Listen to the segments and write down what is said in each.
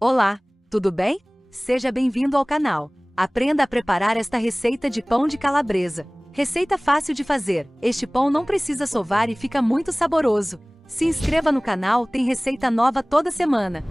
Olá, tudo bem? Seja bem-vindo ao canal. Aprenda a preparar esta receita de pão de calabresa. Receita fácil de fazer. Este pão não precisa sovar e fica muito saboroso. Se inscreva no canal, tem receita nova toda semana.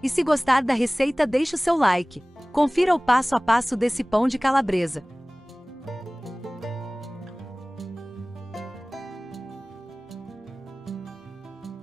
E se gostar da receita, deixe o seu like. Confira o passo a passo desse pão de calabresa.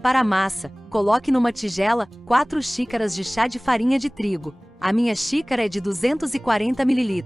Para a massa, coloque numa tigela 4 xícaras de chá de farinha de trigo. A minha xícara é de 240 ml.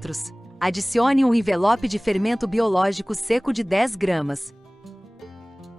Adicione um envelope de fermento biológico seco de 10 gramas.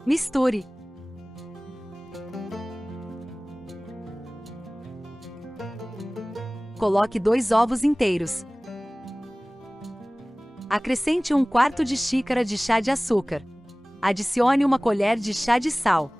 Misture. Coloque dois ovos inteiros. Acrescente um quarto de xícara de chá de açúcar. Adicione uma colher de chá de sal.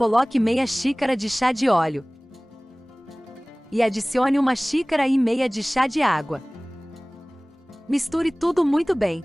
Coloque meia xícara de chá de óleo. E adicione uma xícara e meia de chá de água. Misture tudo muito bem.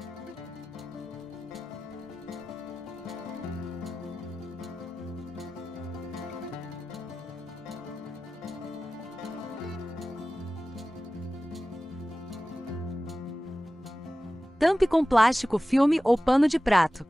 Tampe com plástico filme ou pano de prato.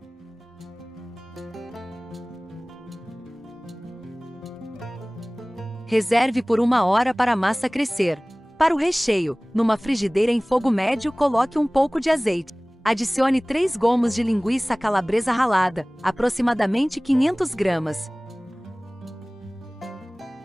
Reserve por uma hora para a massa crescer. Para o recheio, numa frigideira em fogo médio coloque um pouco de azeite. Adicione 3 gomos de linguiça calabresa ralada, aproximadamente 500 gramas.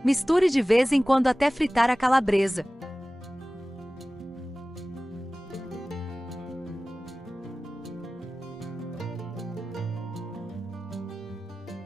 Misture de vez em quando até fritar a calabresa.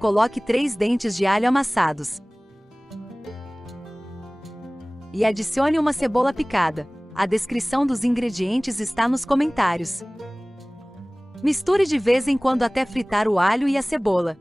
Coloque 3 dentes de alho amassados e adicione uma cebola picada. A descrição dos ingredientes está nos comentários. Misture de vez em quando até fritar o alho e a cebola.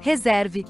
Reserve.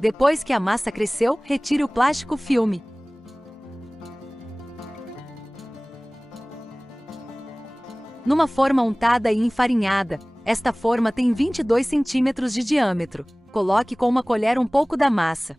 Depois que a massa cresceu, retire o plástico filme. Numa forma untada e enfarinhada, esta forma tem 22 centímetros de diâmetro. Coloque com uma colher um pouco da massa.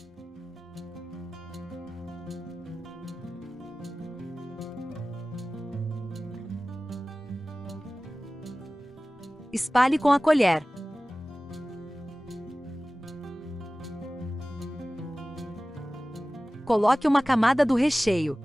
Espalhe com a colher. Coloque uma camada do recheio.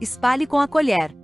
Espalhe com a colher.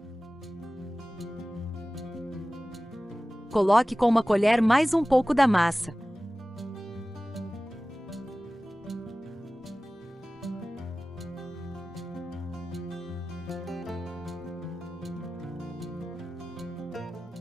Coloque com uma colher mais um pouco da massa.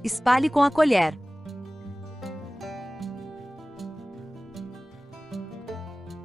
Espalhe com a colher.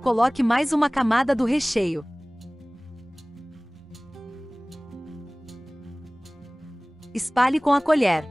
Coloque mais uma camada do recheio. Espalhe com a colher.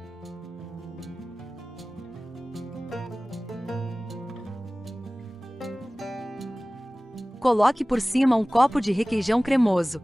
Coloque por cima um copo de requeijão cremoso.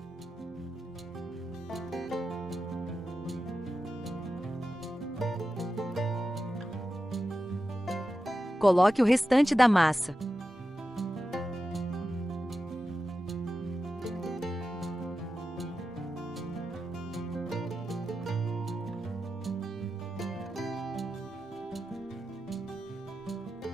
Coloque o restante da massa.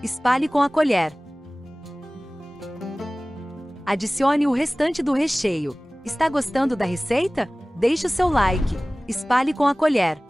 Espalhe com a colher. Adicione o restante do recheio. Está gostando da receita? Deixe o seu like. Espalhe com a colher.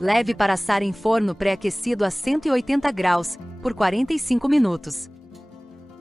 Leve para assar em forno pré-aquecido a 180 graus, por 45 minutos.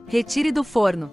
Retire do forno.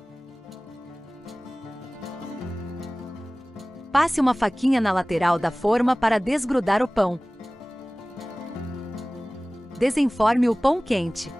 Passe uma faquinha na lateral da forma para desgrudar o pão. Desenforme o pão quente.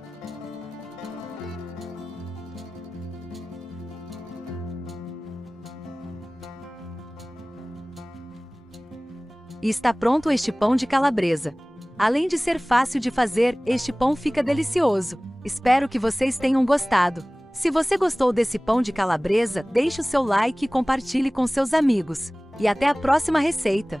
E está pronto este pão de calabresa. Além de ser fácil de fazer, este pão fica delicioso. Espero que vocês tenham gostado. Se você gostou desse pão de calabresa, deixe o seu like e compartilhe com seus amigos. E até a próxima receita!